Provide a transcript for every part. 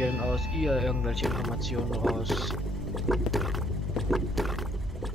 wir denn aus ihr irgendwelche Informationen raus?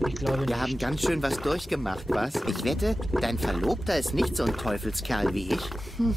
Ich glaube Wir nicht. haben ganz schön was durchgemacht, was? Ich wette, dein Verlobter ist nicht so ein Teufelskerl wie ich. Hm.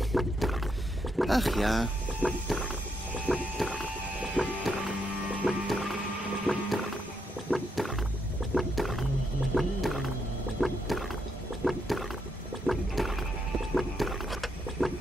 Ach ja.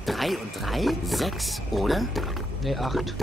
Drei und drei? Sechs, oder? Ne, acht.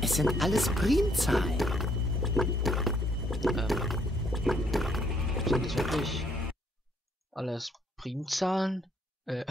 Es sind alles Primzahlen. Sind das wirklich alles Primzahlen? Äh.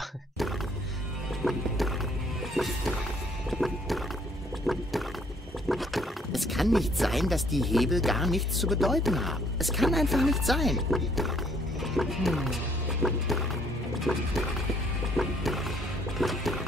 Es kann nicht sein, dass die Hebel gar nichts zu bedeuten haben. Es kann einfach nicht sein. Hm.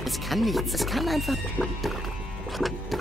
Es kann nichts. Es kann einfach...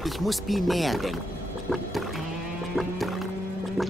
Ich muss binär denken.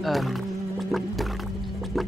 Ähm...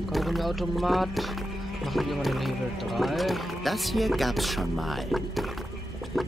Kaugummiautomat. Machen wir mal den Hebel 3. Das hier gab's schon mal.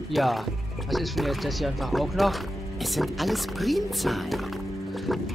Ja. Was ist, wenn jetzt das hier einfach auch noch? Es sind alles Primzahlen.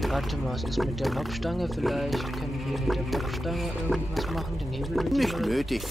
Warte mal, was ist mit der Mobstange? Vielleicht können wir mit der Mobstange irgendwas machen? Den Hebel Nicht nötig.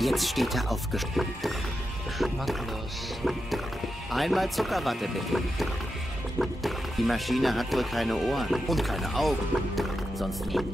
Jetzt steht er auf Gesch Geschmacklos. Einmal Zuckerwatte bitte. Die Maschine hat wohl keine Ohren und keine Augen. Sonst nicht.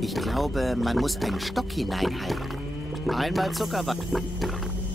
Ich glaube, man muss einen Stock hineinhalten. Einmal Zuckerwatte.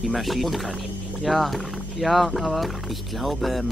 Die Maschine und keine. Ja, ja, aber. Ich glaube,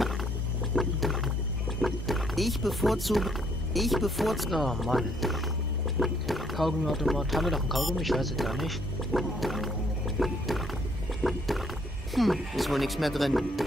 ich bevorzuge. Ich bevorzuge. Oh Mann. Kaugummiautomat. Haben wir doch einen Kaugummi? Ich weiß es gar nicht. Hm, ist wohl nichts mehr drin. Hm.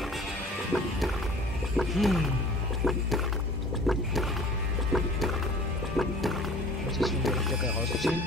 Ist, wenn wir die Decke rausziehen?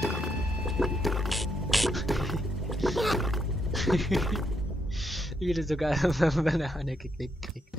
ich finde so geil, wenn er eine geklickt kriegt.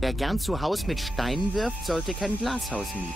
Wer gern zu Haus mit Steinen wirft, sollte kein Glashaus mieten.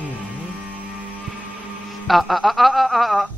Mhm. Ah, ah, ah, ah, ah, ah.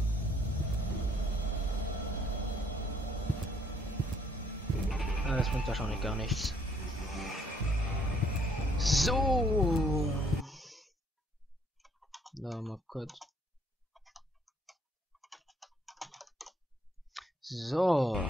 ah. das bringt wahrscheinlich gar nichts. So. Da mal kurz. So.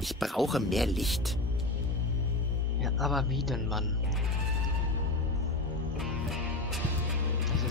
Ich brauche mehr Licht. Aber wie denn, Mann?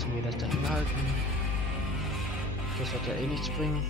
müssen wir das da hinhalten. Das wird ja eh nichts bringen.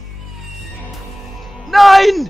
Nein!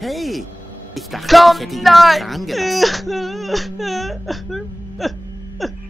Hey! Ich dachte, Komm, ich hätte ihn nein!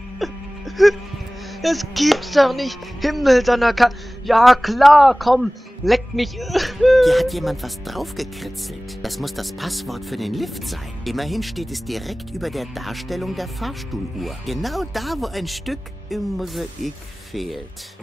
Es gibt's doch nicht! Himmel, Donnerka! Ja, klar, komm! Leck mich! Hier hat jemand was draufgekritzelt. Das muss das Passwort für den Lift sein. Immerhin steht es direkt über der Darstellung der Fahrstuhluhr. Genau da, wo ein Stück im Mosaik fehlt.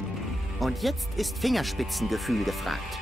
Und jetzt ist Fingerspitzengefühl gefragt.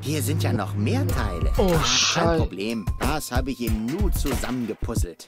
Hier sind ja noch mehr Teile. Oh, ah, Kein Problem. Das habe ich ihm nur zusammengepuzzelt.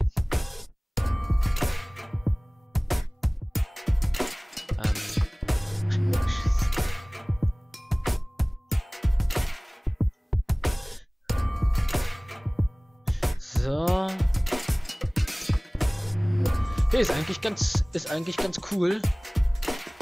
Okay, ist eigentlich ganz, ist eigentlich ganz cool.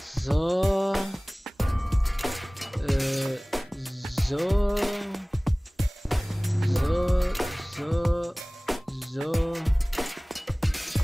So. Äh, so. So, so, so.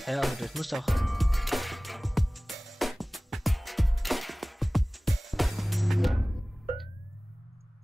Ja, aber das muss doch.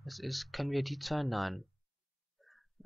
Das ist, können wir die zwei? Nein.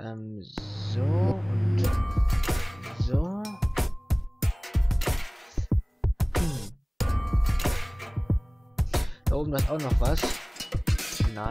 Ähm, so und so. oben ist auch noch was. Nein.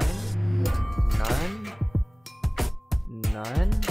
Nein. Nein.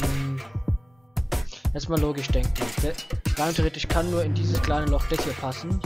Hm. Mal logisch denken. Rein theoretisch kann nur in dieses kleine Loch das hier passen.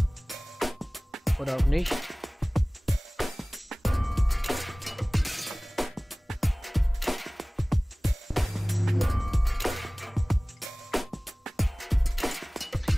Oder auch nicht.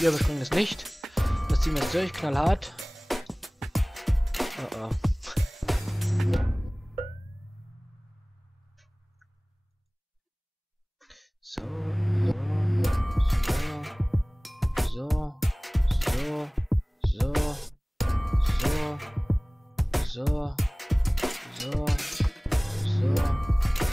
Wir überspringen es nicht. Das ziehen wir jetzt durch, knallhart.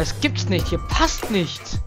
Das gibt's nicht, hier passt nichts.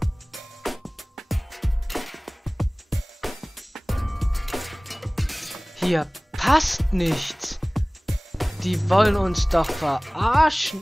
Hier passt nichts. Die wollen uns doch verarschen.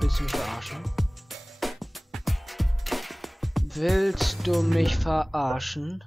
Willst du mich verarschen? Willst du mich verarschen?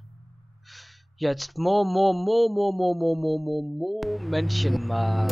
Jetzt mo mo mo mo mo mo mo mo mo Männchen mal.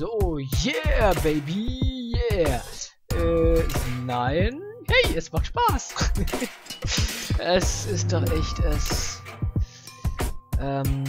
So, yeah, baby, yeah. Äh, nein. Hey, es macht Spaß. es ist doch echt es. Ähm.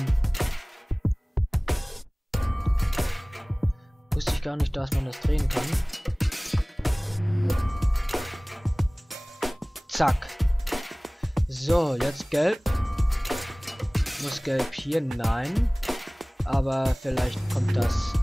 Wusste ich gar nicht, dass man das drehen kann. Zack. So, jetzt gelb. Muss gelb hier? Nein. Aber vielleicht kommt das.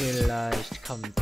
Vielleicht kommt.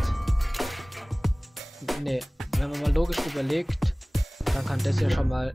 Nee, wenn man mal logisch überlegt, dann kann das ja schon mal.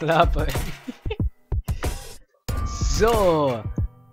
Laber. so.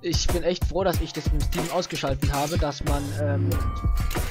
Ich bin echt froh, dass ich das im Steam ausgeschaltet habe, dass man ähm,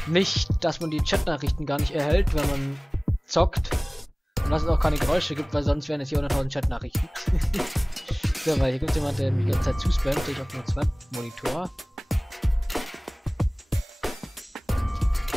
nicht, dass man die Chatnachrichten gar nicht erhält, wenn man zockt. Und dass es auch keine Geräusche gibt, weil sonst wären es hier 100.000 Chatnachrichten. so, weil hier gibt es jemand, der mich die ganze Zeit zuspammt, ich auf dem zweiten Monitor.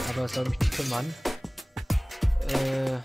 Aber das soll mich nicht kümmern. Äh.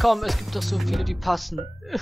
Komm, es gibt doch so viele, die passen.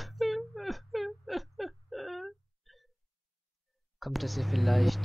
Kommt das hier vielleicht?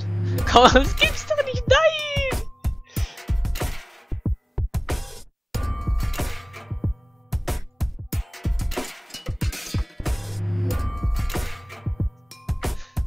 Komm, das gibt's doch nicht, nein!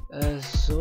Äh, so.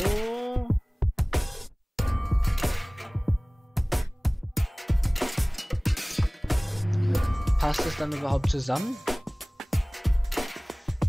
Passt es dann überhaupt zusammen?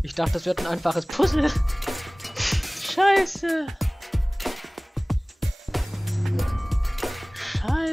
Ich dachte, das wird ein einfaches Puzzle. Scheiße.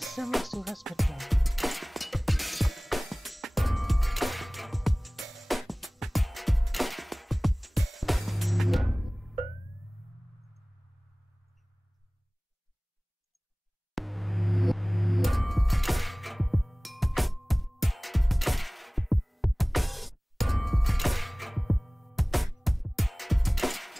estamos su hospital.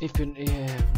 If you, yeah.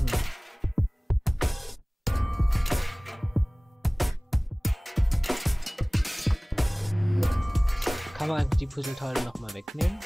Kann man die Puzzleteile nochmal wegnehmen?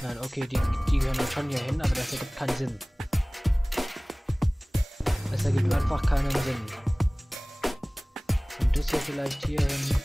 Nein, okay, die, die gehören schon hier hin, aber das ergibt keinen Sinn. Das ergibt einfach keinen Sinn. Und das hier vielleicht hier hin.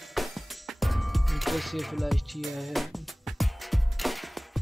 Und das hier vielleicht hier hin.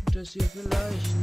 Und das hier vielleicht.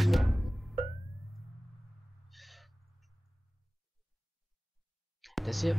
Das hier.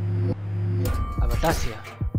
Aber das hier.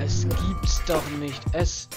Es gibt's doch nicht. Es.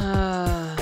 Ah.